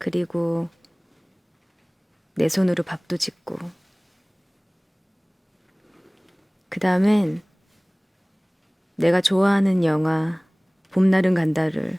그리고 내 손으로 밥도 짓고. 그 다음엔 내가 좋아하는 영화 봄날은 간다를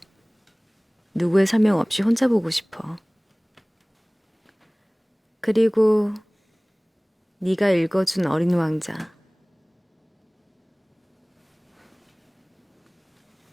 누구의 설명 없이 혼자 보고 싶어. 그리고 네가 읽어준 어린 왕자.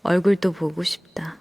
얼굴도 보고 싶다.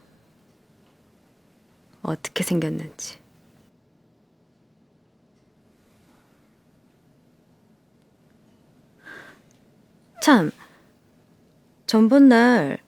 어떻게 생겼는지. 참, 전번날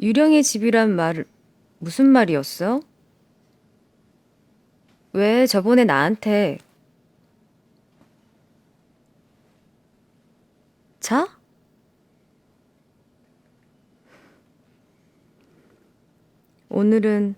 유령의 집이란 말 무슨 말이었어? 왜 저번에 나한테 자? 오늘은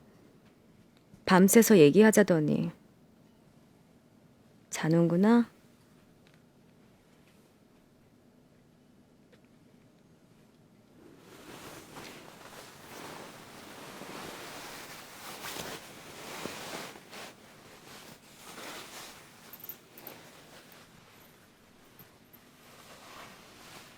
밤새서 얘기하자더니 자는구나.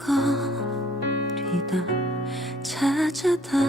거리다 찾아다니다.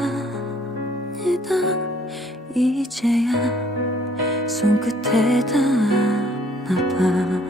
이제야 손끝에 닿나봐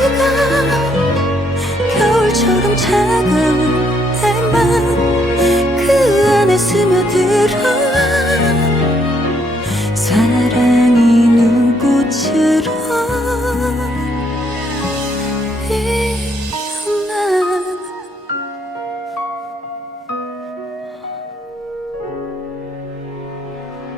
목소리가 겨울처럼 차가운 내맘 그 안에 스며들어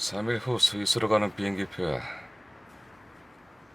3일 후 스위스로 가는 비행기표야.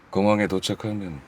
공항에 도착하면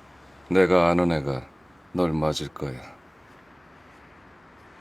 내가 아는 애가 널 맞을 거야.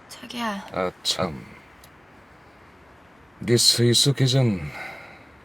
자기야, 아 참. 네 스위스 계좌는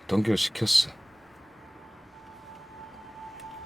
동결시켰어.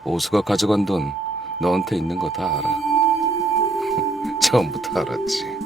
오수가 가져간 돈 너한테 있는 거 다 알아. 처음부터 알았지.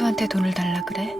오수한테 돈을 달라 그래?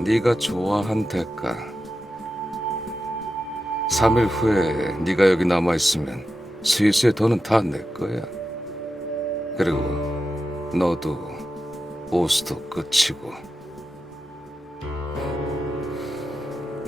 네가 좋아한 대가. 3일 후에 네가 여기 남아 있으면 스위스의 돈은 다 내 거야. 그리고 너도 오스도 끝이고.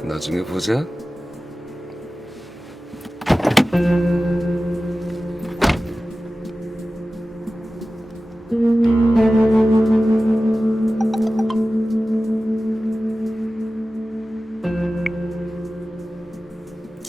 나중에 보자.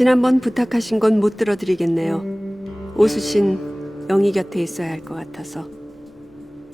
지난번 부탁하신 건 못 들어드리겠네요. 오수 씨는 영희 곁에 있어야 할 것 같아서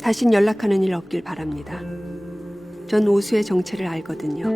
다신 연락하는 일 없길 바랍니다. 전 오수의 정체를 알거든요.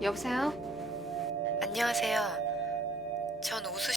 여보세요? 안녕하세요. 전 오수